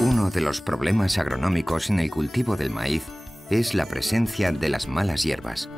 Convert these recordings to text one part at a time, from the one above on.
Uno de los problemas agronómicos en el cultivo del maíz es la presencia de las malas hierbas.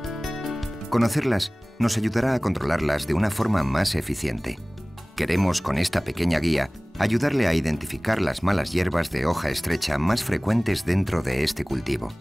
Conocerlas nos ayudará a controlarlas de una forma más eficiente. Queremos con esta pequeña guía ayudarle a identificar las malas hierbas de hoja estrecha más frecuentes dentro de este cultivo.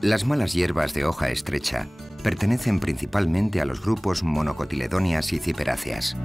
Las malas hierbas de hoja estrecha pertenecen principalmente a los grupos monocotiledóneas y ciperáceas.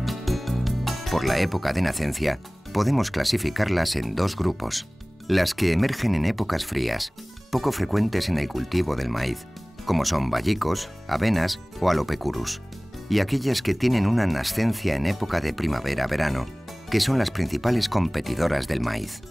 Por la época de nacencia, podemos clasificarlas en dos grupos. Las que emergen en épocas frías, poco frecuentes en el cultivo del maíz, como son vallicos, avenas o alopecurus, y aquellas que tienen una nascencia en época de primavera-verano, que son las principales competidoras del maíz.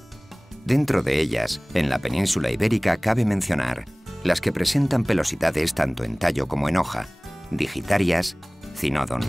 Dentro de ellas, en la península ibérica cabe mencionar las que presentan pelosidades tanto en tallo como en hoja, digitarias, cinodon.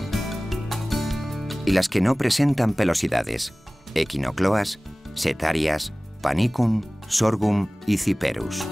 Y las que no presentan pelosidades, equinocloas, setarias, panicum, sorghum y ciperus.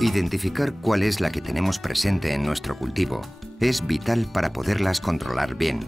Identificar cuál es la que tenemos presente en nuestro cultivo es vital para poderlas controlar bien,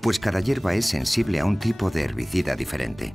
pues cada hierba es sensible a un tipo de herbicida diferente.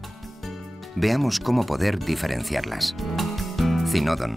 Veamos cómo poder diferenciarlas. Cinodon.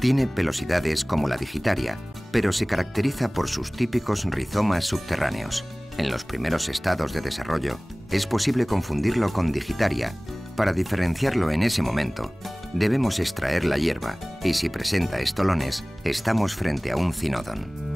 Tiene pelosidades como la digitaria, pero se caracteriza por sus típicos rizomas subterráneos. En los primeros estados de desarrollo, es posible confundirlo con digitaria. Para diferenciarlo en ese momento, debemos extraer la hierba y si presenta estolones, estamos frente a un cinodon.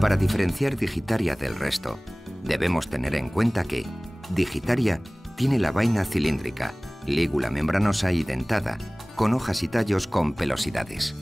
Para diferenciar digitaria del resto, debemos tener en cuenta que digitaria tiene la vaina cilíndrica, lígula membranosa y dentada, con hojas y tallos con pelosidades.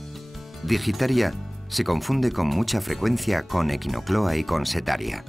Digitaria se confunde con mucha frecuencia con equinocloa y con setaria.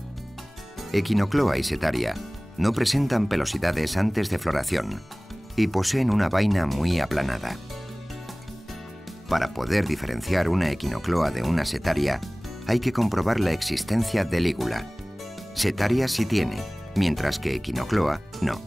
Equinocloa y setaria no presentan pelosidades antes de floración y poseen una vaina muy aplanada. Para poder diferenciar una equinocloa de una setaria, hay que comprobar la existencia de lígula. Setaria sí tiene, mientras que equinocloa no.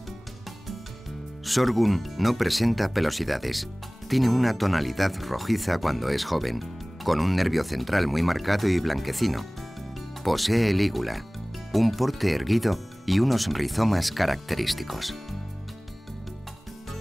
Sorghum no presenta pelosidades. Tiene una tonalidad rojiza cuando es joven, con un nervio central muy marcado y blanquecino. Posee lígula un porte erguido y unos rizomas característicos.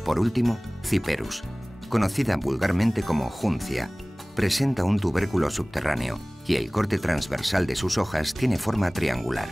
Por último, Ciperus, conocida vulgarmente como juncia, presenta un tubérculo subterráneo y el corte transversal de sus hojas tiene forma triangular.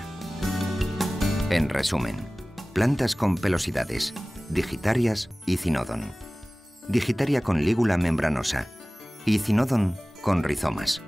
En resumen, plantas con pelosidades, digitarias y cinodon. Digitaria con lígula membranosa y cinodon con rizomas.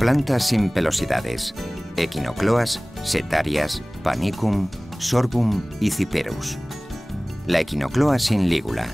Plantas sin pelosidades. Equinocloas, setarias, panicum, sorghum y ciperus. La equinocloa sin lígula.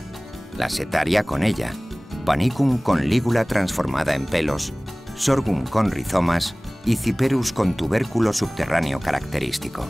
La setaria con ella. Panicum con lígula transformada en pelos. Sorghum con rizomas y ciperus con tubérculo subterráneo característico.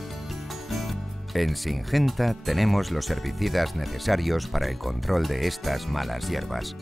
En Singenta tenemos los herbicidas necesarios para el control de estas malas hierbas.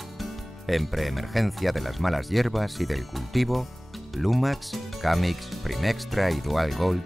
En preemergencia de las malas hierbas y del cultivo, Lumax, Camix, Primextra y Dual Gold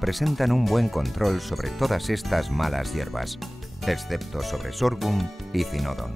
presentan un buen control sobre todas estas malas hierbas, excepto sobre sorghum y cinodon.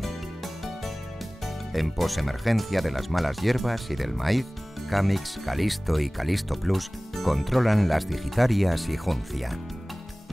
En posemergencia de las malas hierbas y del maíz, Camix, Calisto y Calisto Plus controlan las digitarias y juncia.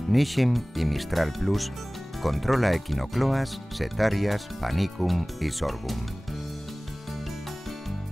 Nishim y Mistral Plus controla equinocloas, setarias, panicum y sorghum.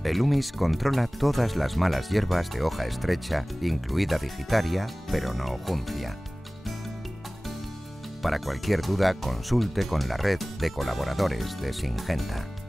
El humis controla todas las malas hierbas de hoja estrecha, incluida digitaria, pero no juncia. Para cualquier duda, consulte con la red de colaboradores de Singenta.